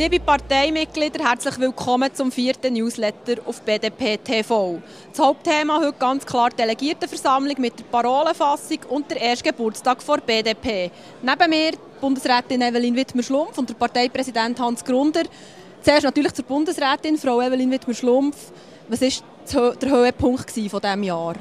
Liebe Parteimitglieder, herzlich willkommen zum vierten Newsletter auf BDP TV. Das Hauptthema heute ganz klar Delegiertenversammlung mit der Parolenfassung und der ersten Geburtstag vor BDP. Neben mir Bundesrätin Evelyn Wittmer-Schlumpf und der Parteipräsident Hans Grunder. Zuerst natürlich zur Bundesrätin, Frau Evelyn Wittmer-Schlumpf. Was war der Höhepunkt von diesem Jahr?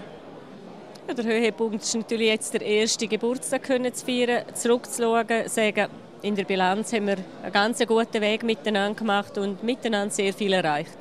Ja, der Höhepunkt ist natürlich jetzt der erste Geburtstag können zu feiern, zurückzuschauen, sagen, in der Bilanz haben wir einen ganz guten Weg miteinander gemacht und miteinander sehr viel erreicht.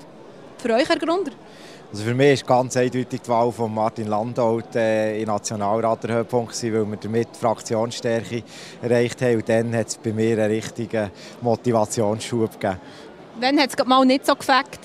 Für euch, Herr Grunder? Also für mich ist ganz eindeutig die Wahl von Martin Landolt äh, in Nationalrat der Höhepunkt gewesen, weil wir damit Fraktionsstärke erreicht haben und dann hat es bei mir einen richtigen Motivationsschub gegeben. Wann hat es mal nicht so gefällt?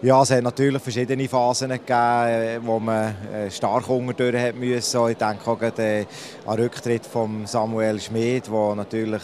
Ja, es hat natürlich verschiedene Phasen gegeben, äh, wo man äh, stark unterdurch hat müssen. Ich denke auch äh, an den Rücktritt von Samuel Schmid, der natürlich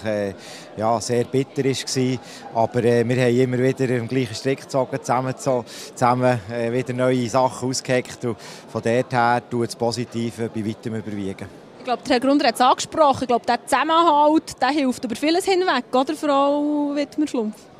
ja, sehr bitter war. Aber wir haben immer wieder im gleichen Strick gezogen, zusammen, zusammen wieder neue Sachen ausgeheckt. Und von dort her tut das Positive bei weitem überwiegen. Ich glaube, Herr Grunder hat es angesprochen. Ich glaube, der Zusammenhalt der hilft über vieles hinweg, oder Frau Wittmer-Schlumpf?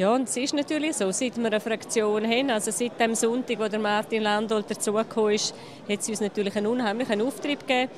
Ja, und es ist natürlich so, seit wir eine Fraktion haben, also seit dem Sonntag, wo der Martin Landolt dazugekommen ist, hat es uns natürlich einen unheimlichen Auftrieb gegeben.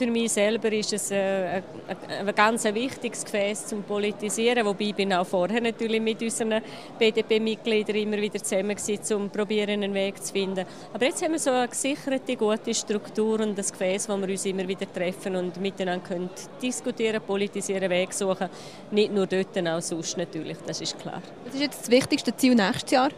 Für mich selber ist es äh, ein, ein ganz wichtiges Gefäß zum Politisieren, wobei ich bin auch vorher natürlich mit unseren BDP-Mitgliedern immer wieder zusammen gewesen, um probieren einen Weg zu finden. Aber jetzt haben wir so eine gesicherte, gute Struktur und das Gefäß, wo wir uns immer wieder treffen und miteinander können diskutieren, politisieren, Weg suchen. Nicht nur dort, auch sonst natürlich, das ist klar. Was ist jetzt das wichtigste Ziel nächstes Jahr?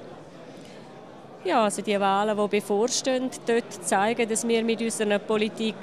Ja, also die Wahlen, die bevorstehen, dort zeigen, dass wir mit unserer Politik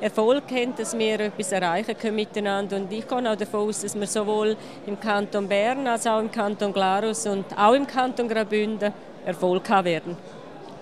Erfolg haben, dass wir etwas erreichen können miteinander. Und ich gehe auch davon aus, dass wir sowohl im Kanton Bern als auch im Kanton Glarus und auch im Kanton Graubünden Erfolg haben werden.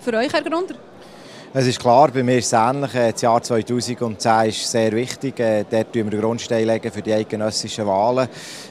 Für euch, Herr Grunder? Es ist klar, bei mir ist es ähnlich. Das Jahr 2010 ist sehr wichtig. Äh, dort legen wir den Grundstein legen für die eidgenössischen Wahlen.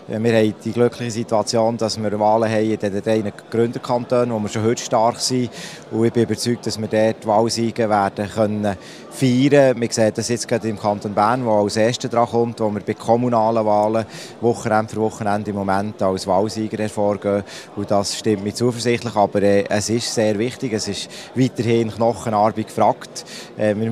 Äh, wir haben die glückliche Situation, dass wir Wahlen haben in den drei Gründerkantonen, wo wir schon heute stark sind. Und ich bin überzeugt, dass wir dort Wahlsiege werden können feiern. Wir sehen das jetzt gerade im Kanton Bern, wo als Erster dran kommt, wo wir bei kommunalen Wahlen Wochenende für Wochenende im Moment als Wahlsieger hervorgehen. Und das stimmt mich zuversichtlich. Aber äh, es ist sehr wichtig. Es ist weiterhin Knochenarbeit gefragt. Äh, wir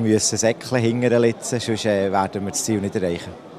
müssen Säckchen hinterlitzen, sonst äh, werden wir das Ziel nicht erreichen.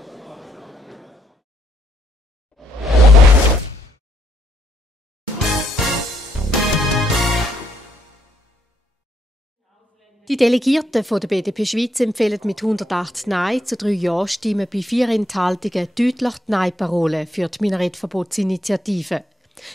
Die Delegierten von der BDP Schweiz empfehlen mit 108 Nein zu drei Ja-Stimmen bei vier Enthaltungen deutlich die Nein-Parole für die Minarettverbotsinitiative.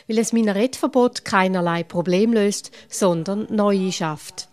Weil das Minarettverbot keinerlei Problem löst, sondern neue schafft.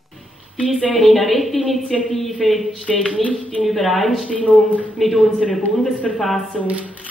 Diese Minarettinitiative steht nicht in Übereinstimmung mit unserer Bundesverfassung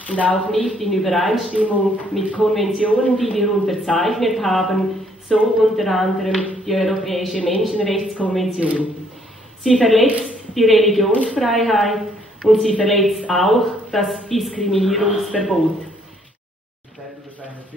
und auch nicht in Übereinstimmung mit Konventionen, die wir unterzeichnet haben, so unter anderem die Europäische Menschenrechtskonvention. Sie verletzt die Religionsfreiheit und sie verletzt auch das Diskriminierungsverbot.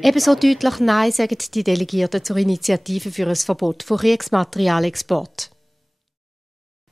Ebenso deutlich Nein sagen die Delegierten zur Initiative für ein Verbot von Kriegsmaterialexport.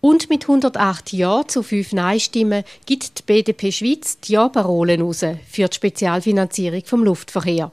Und mit 108 Ja zu 5 Nein-Stimmen gibt die BDP Schweiz die Ja-Parolen für die Spezialfinanzierung vom Luftverkehr.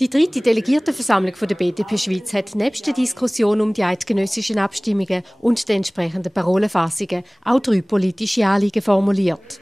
Die dritte Delegiertenversammlung der BDP Schweiz hat nebst der Diskussion um die eidgenössischen Abstimmungen und den entsprechenden Parolenfassungen auch drei politische Anliegen formuliert.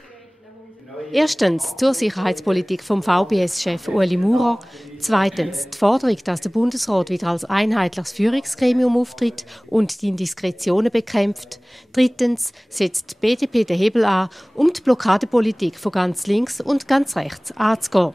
Erstens zur Sicherheitspolitik vom VBS-Chef Ueli Maurer. Zweitens die Forderung, dass der Bundesrat wieder als einheitliches Führungsgremium auftritt und die Indiskretionen bekämpft. Drittens setzt die BDP den Hebel an, um die Blockadepolitik von ganz links und ganz rechts anzugehen.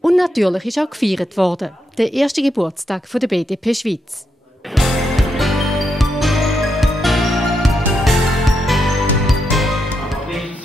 Und natürlich ist auch gefeiert worden, der erste Geburtstag der BDP Schweiz.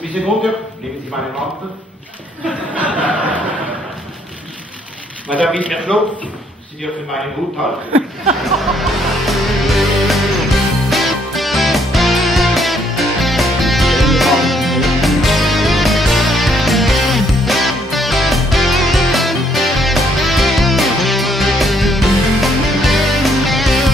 Wie Sekunde, nehmen Sie meine Mantel. Madame Wittmer-Schlupf, Sie dürfen meinen Hut halten.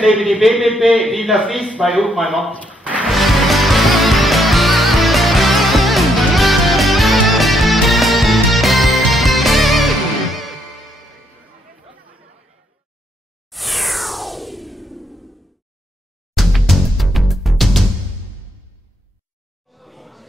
Sinne lege die BBP wie das ist bei Hubmann ab.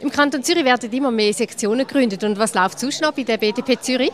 Im Kanton Zürich werden immer mehr Sektionen gegründet. Und was läuft sonst noch bei der BDP Zürich?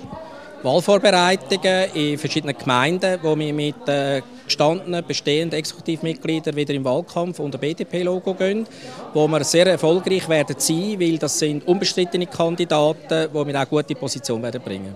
Wahlvorbereitungen in verschiedenen Gemeinden, wo wir mit äh, gestandenen, bestehenden Exekutivmitgliedern wieder im Wahlkampf unter BDP-Logo gehen, wo wir sehr erfolgreich werden sein, weil das sind unbestrittene Kandidaten, die wir auch gute Position werden bringen.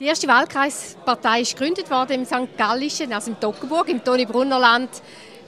Die erste Wahlkreispartei ist gegründet worden im St. Gallischen, also im Toggenburg, im Toni-Brunner-Land.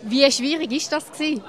Wie schwierig ist das gewesen?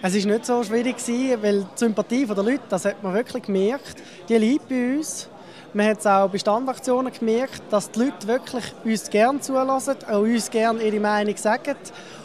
Es war nicht so schwierig, weil die Sympathie der Leute, das hat man wirklich gemerkt, die liegt bei uns. Man hat es auch bei Standaktionen gemerkt, dass die Leute wirklich uns gerne zulassen, auch uns gerne ihre Meinung sagen.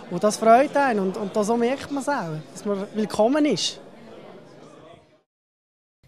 Und das freut einen und, und so merkt man es auch, dass man willkommen ist.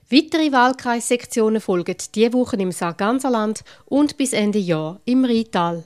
Weitere Wahlkreissektionen folgen diese Woche im Sarganserland und bis Ende Jahr im Rheintal.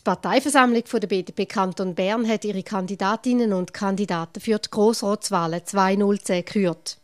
Die Parteiversammlung der BDP Kanton Bern hat ihre Kandidatinnen und Kandidaten für die Grossratswahlen 2010 gekürt.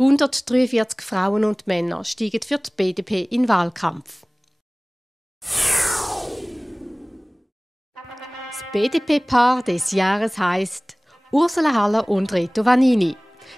143 Frauen und Männer steigen für die BDP in Wahlkampf. Das BDP-Paar des Jahres heißt Ursula Haller und Reto Vanini.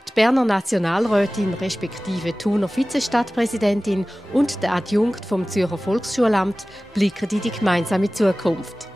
Die Berner Nationalrätin respektive Thuner Vizestadtpräsidentin und der Adjunkt vom Zürcher Volksschulamt blicken in die gemeinsame Zukunft.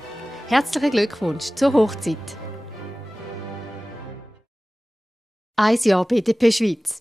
Herzlichen Glückwunsch zur Hochzeit. Ein Jahr BDP Schweiz.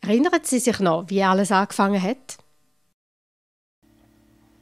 Erinnern Sie sich noch, wie alles angefangen hat?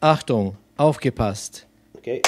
Achtung, aufgepasst. Okay.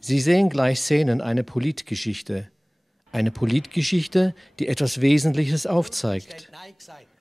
Sie sehen gleich Szenen einer Politgeschichte. Eine Politgeschichte, die etwas Wesentliches aufzeigt.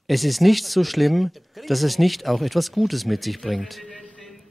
Es ist nicht so schlimm, dass es nicht auch etwas Gutes mit sich bringt.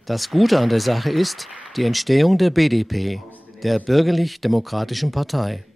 Das Gute an der Sache ist die Entstehung der BDP, der bürgerlich-demokratischen Partei.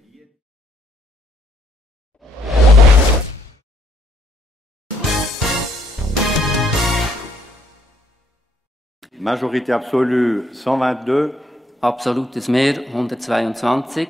Majorité absolue 122. Absolutes Mehr 122.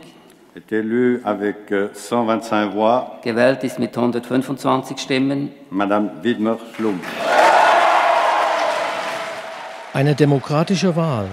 Est élu avec 125 voix. Gewählt ist mit 125 Stimmen. Madame Widmer-Schlumpf. Eine demokratische Wahl,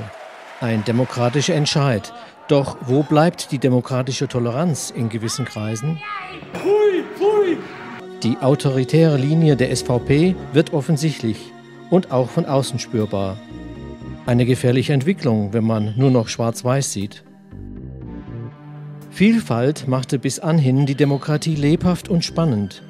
ein demokratischer Entscheid. Doch wo bleibt die demokratische Toleranz in gewissen Kreisen? Die autoritäre Linie der SVP wird offensichtlich und auch von außen spürbar. Eine gefährliche Entwicklung, wenn man nur noch schwarz-weiß sieht. Vielfalt machte bis anhin die Demokratie lebhaft und spannend.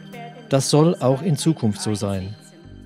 Das soll auch in Zukunft so sein.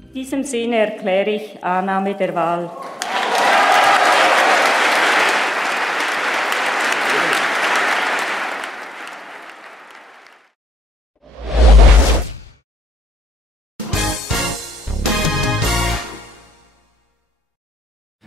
In diesem Sinne erkläre ich Annahme der Wahl.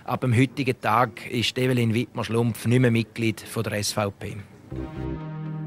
Ab dem heutigen Tag ist Evelyn Wittmer-Schlumpf nicht mehr Mitglied von der SVP.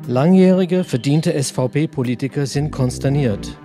Langjährige, verdiente SVP-Politiker sind konsterniert.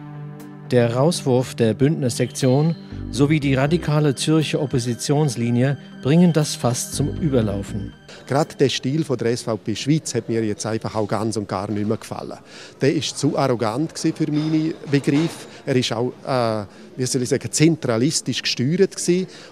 Der Rauswurf der Bündnissektion sowie die radikale Zürcher Oppositionslinie bringen das fast zum Überlaufen. Gerade der Stil von der SVP Schweiz hat mir jetzt einfach auch ganz und gar nicht mehr gefallen. Der ist zu arrogant für meine Begriffe. Er ist auch, äh, wie soll ich sagen, zentralistisch gesteuert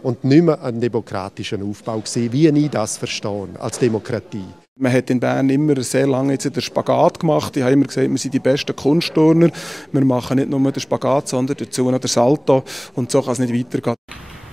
und nicht mehr ein demokratischer Aufbau gewesen, wie ich das verstehe als Demokratie. Man hat in Bern immer sehr lange jetzt den Spagat gemacht. Ich habe immer gesagt, wir sind die besten Kunstturner. Wir machen nicht nur den Spagat, sondern dazu noch den Salto. Und so kann es nicht weitergehen.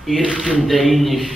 Irgendein ist,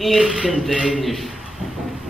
irgendein ist,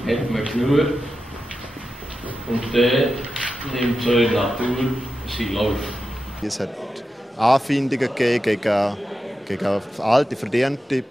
hat man genug. Und dann nimmt so die Natur seinen Lauf. Es hat Anfindungen gegeben gegen, gegen alte, verdiente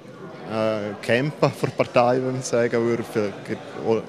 Camper für Partei, wenn man sagen würde, für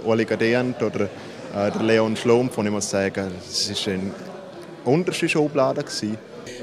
Oli Gadient oder äh, der Leon Schlumpf. Und ich muss sagen, es war eine unterste Schublade. Gewesen.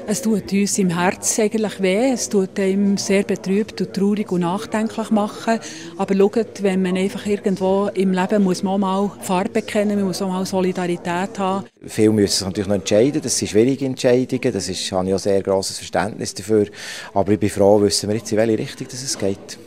Es tut uns im Herzen eigentlich weh, es tut einem sehr betrübt und traurig und nachdenklich machen. Aber schaut, wenn man einfach irgendwo im Leben muss man auch mal Farbe bekennen, man muss auch mal Solidarität haben. Viele müssen sich natürlich noch entscheiden, das sind schwierige Entscheidungen, das ist, habe ich auch sehr grosses Verständnis dafür. Aber ich bin froh, wissen wir jetzt, in welche Richtung es geht.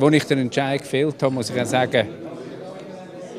Als ich den Entscheid gefehlt habe, muss ich sagen,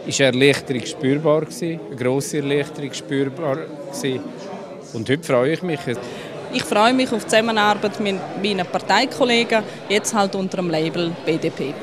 ist eine Erleichterung spürbar gewesen, eine grosse Erleichterung spürbar gewesen. Und heute freue ich mich. Ich freue mich auf die Zusammenarbeit mit meinen Parteikollegen, jetzt halt unter dem Label BDP.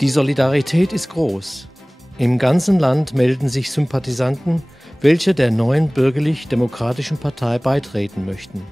Die Solidarität ist groß. Im ganzen Land melden sich Sympathisanten, welche der neuen bürgerlich-demokratischen Partei beitreten möchten.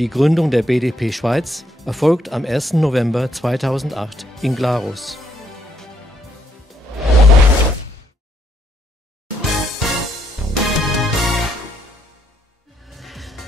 Die Gründung der BDP Schweiz erfolgt am 1. November 2008 in Glarus.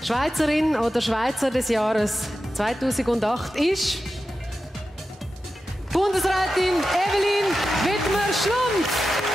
Schweizerin oder Schweizer des Jahres 2008 ist Bundesrätin Evelyn Wittmer-Schlumpf.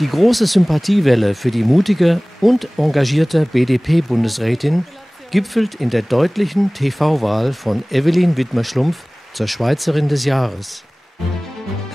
Die große Sympathiewelle für die mutige und engagierte BDP-Bundesrätin gipfelt in der deutlichen TV-Wahl von Evelyn Wittmer-Schlumpf zur Schweizerin des Jahres.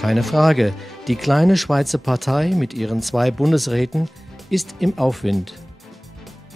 Keine Frage, die kleine Schweizer Partei mit ihren zwei Bundesräten ist im Aufwind.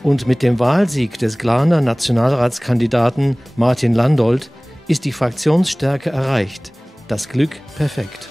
Und mit dem Wahlsieg des Glaner Nationalratskandidaten Martin Landolt ist die Fraktionsstärke erreicht, das Glück perfekt.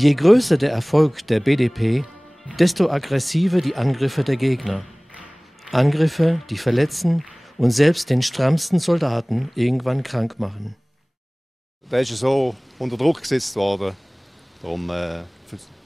Je größer der Erfolg der BDP, desto aggressiver die Angriffe der Gegner. Angriffe, die verletzen und selbst den strammsten Soldaten irgendwann krank machen. Der ist so unter Druck gesetzt worden. Darum äh,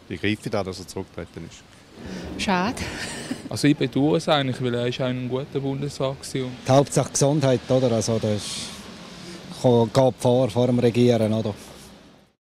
begreife ich das, dass er zurückgetreten ist. Schade. Also ich bedauere es eigentlich, weil er ist ein guter Bundesrat war. Die Hauptsache Gesundheit, oder? Also das geht vor, vor dem Regieren, oder?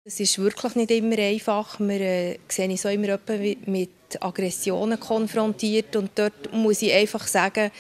Es ist wirklich nicht immer einfach. Wir äh, sehen uns auch immer mit Aggressionen konfrontiert und dort muss ich einfach sagen,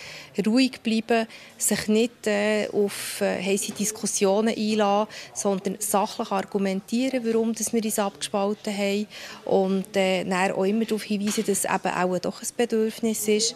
ruhig bleiben, sich nicht äh, auf äh, Diskussionen einlassen, sondern sachlich argumentieren, warum dass wir uns abgespalten haben und äh, dann auch immer darauf hinweisen, dass eben auch doch ein Bedürfnis ist.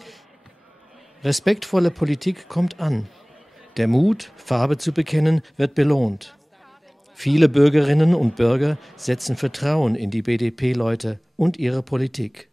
Respektvolle Politik kommt an. Der Mut, Farbe zu bekennen, wird belohnt. Viele Bürgerinnen und Bürger setzen Vertrauen in die BDP-Leute und ihre Politik.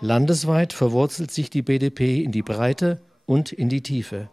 Landesweit verwurzelt sich die BDP in die Breite und in die Tiefe.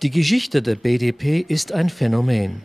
Die Geschichte der BDP ist ein Phänomen.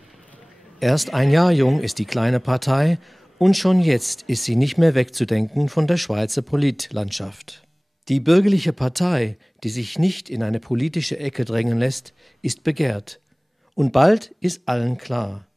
Erst ein Jahr jung ist die kleine Partei und schon jetzt ist sie nicht mehr wegzudenken von der Schweizer Politlandschaft. Die bürgerliche Partei, die sich nicht in eine politische Ecke drängen lässt, ist begehrt. Und bald ist allen klar,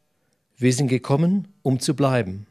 wir sind gekommen, um zu bleiben.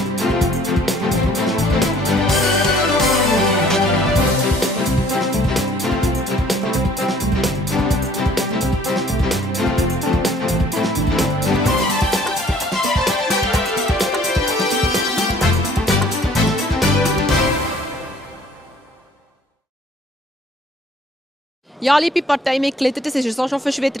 Ja, liebe Parteimitglieder, das war es auch schon wieder.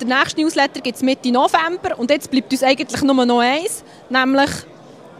Der nächste Newsletter gibt es Mitte November und jetzt bleibt uns eigentlich nur noch eins, nämlich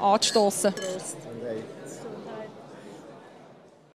anzustoßen.